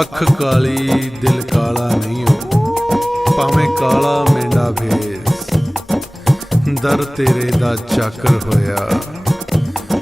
ਅੱਖ ਕਾਲੀ, ਦਿਲ ਕਾਲਾ ਨਹੀਂ ਹੋ। ਭਾਵੇਂ ਕਾਲਾ ਮੇਂਡਾ ਭੇਸ ਦਰ ਤੇਰੇ ਦਾ ਚਾਕਰ ਹੋਇਆ।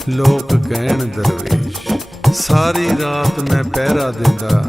ਲੋਕ ਕਹਿਣ ਦਰਵੇਸ਼, ਸਾਰੀ ਰਾਤ ਮੈਂ ਪਹਿਰਾ ਦਿੰਦਾ,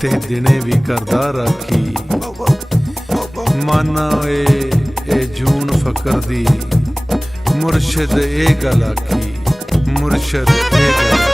ਤੇ ਦਿਨੇ ਵੀ ਕਰਦਾ ਰਾਖੀ। ਮਾਨਾ ਏ ਇਹ ਜੂਨ ਫਕਰ ਦੀ, ਮੁਰਸ਼ਿਦ ਇਹ ਗੱਲ ਆਖੀ, ਮੁਰਸ਼ਿਦ ਇਹ ਗੱਲ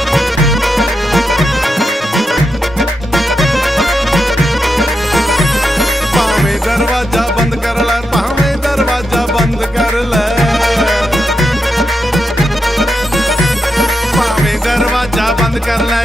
ਬੰਦ ਕਰ ਲੈ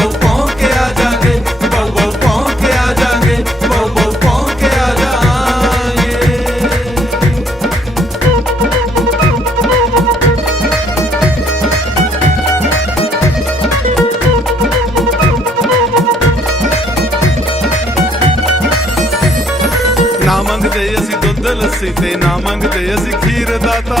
ਨਾ ਮੰਗਦੇ ਅਸੀਂ ਦੁੱਧ, ਲੱਸੀ ਤੇ ਨਾ ਮੰਗਦੇ ਅਸੀਂ ਖੀਰ ਦਾਤਾ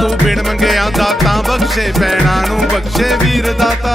ਤੂੰ ਬਿਨ ਮੰਗਿਆ ਦਾਤਾ ਬਖਸ਼ੇ ਪੈਣਾ ਨੂੰ, ਬਖਸ਼ੇ ਵੀਰ ਦਾਤਾ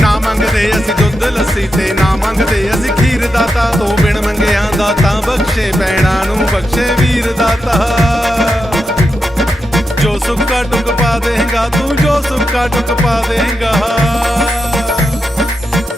ਨਾ ਮੰਗਦੇ ਅਸੀਂ ਦੁੱਧ, ਲੱਸੀ ਤੇ ਨਾ ਮੰਗਦੇ ਅਸੀਂ ਖੀਰ ਦਾਤਾ ਤੂੰ ਬਿਨ ਮੰਗਿਆ ਦਾਤਾ ਬਖਸ਼ੇ ਪੈਣਾ ਨੂੰ, ਬਖਸ਼ੇ ਵੀਰ ਦਾਤਾ ਤੂੰ ਜੋ ਸੁੱਕਾ ਟੁਕ ਪਾ ਦੇਗਾ।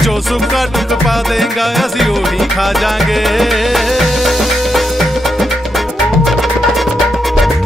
ਜੋ ਸੁੱਕਾ ਟੁਕ ਪਾ ਦੇਗਾ, ਅਸੀਂ ਉਹੀ ਖਾ ਜਾਾਂਗੇ।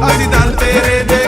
ਅਸੀਂ ਦਰ ਤੇਰੇ ਦੇ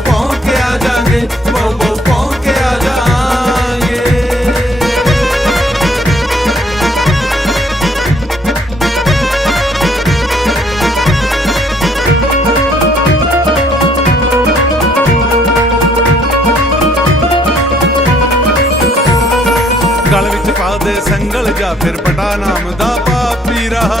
ਦੇ ਸੰਗਲ ਜਾ ਫਿਰ ਪਟਾ ਨਾਮ ਦਾ ਪਾਪੀ ਰਹਾ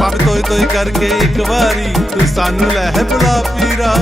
ਪੱਗ ਤੋਈ ਤੋਈ ਕਰਕੇ ਇੱਕ ਵਾਰੀ ਤੂੰ ਸਾਨੂੰ ਲੈ ਬੁਲਾ ਪੀਰਾ।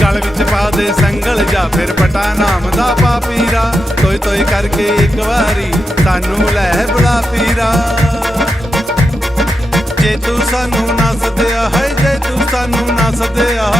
ਗਲ ਵਿੱਚ ਪਾ ਦੇ ਸੰਗਲ ਜਾ ਫਿਰ ਪਟਾ ਨਾਮ ਦਾ ਪਾਪੀਰਾ ਤੋਈ ਤੋਈ ਕਰਕੇ ਇੱਕ ਵਾਰੀ ਸਾਨੂੰ ਲੈ ਹੈ ਬੁਲਾ ਪੀਰਾ। ਜੇ ਤੂੰ ਸਾਨੂੰ ਨਾ ਸਾਨੂੰ ਨਾ ਸੱਦਿਆ।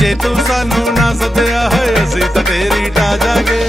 ਜੇ ਤੂੰ ਸਾਨੂੰ ਨਾ ਸੱਦਿਆ ਹੈ ਅਸੀਂ ਤਾਂ ਤੇਰੀ ਟਾ ਜਾਗੇ।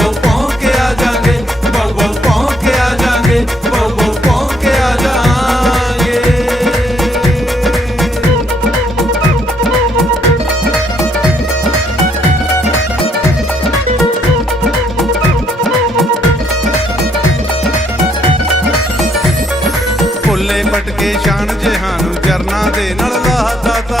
ਭੁੱਲੇ ਪਟਕੇ ਸ਼ਾਨ ਜਹਾਨ ਚਰਨਾ ਦੇ ਨਾਲ ਲਾਹਦਾਤਾ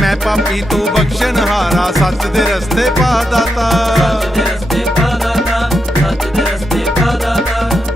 ਮੈਂ ਪਾਪੀ ਤੂੰ ਬਖਸ਼ਣ ਹਾਰਾ ਸੱਚ ਦੇ ਰਸਤੇ ਪਾ ਦਾਤਾ।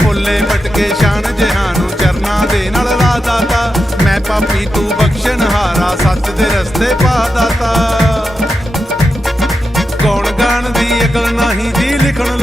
ਭੁੱਲੇ ਪਟਕੇ ਸ਼ਾਨ ਜਹਾਨ ਚਰਨਾ ਦੇ ਨਾਲ ਲਾਹਦਾਤਾ ਮੈਂ ਪਾਪੀ ਤੂੰ ਬਖਸ਼ਣ ਹਾਰਾ ਸੱਚ ਦੇ ਰਸਤੇ ਪਾ ਦਾਤਾ।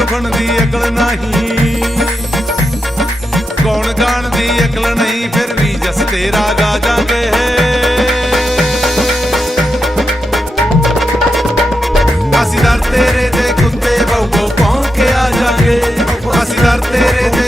ਸੁਖਣ ਦੀ ਅਕਲ ਨਹੀਂ। ਕੌਣ ਗਾਣ ਦੀ ਅਕਲ ਨਹੀਂ, ਫਿਰ ਵੀ ਜਸ ਤੇਰਾ ਗਾ ਜਾਵੇ ਅਸੀਂ ਦਰ ਤੇਰੇ ਦੇ ਕੁੱਤੇ ਬਹੁਤ ਪਹੁੰਚ ਕੇ ਆ ਜਾਗੇ। ਅਸੀਂ ਦਰ ਤੇਰੇ ਦੇ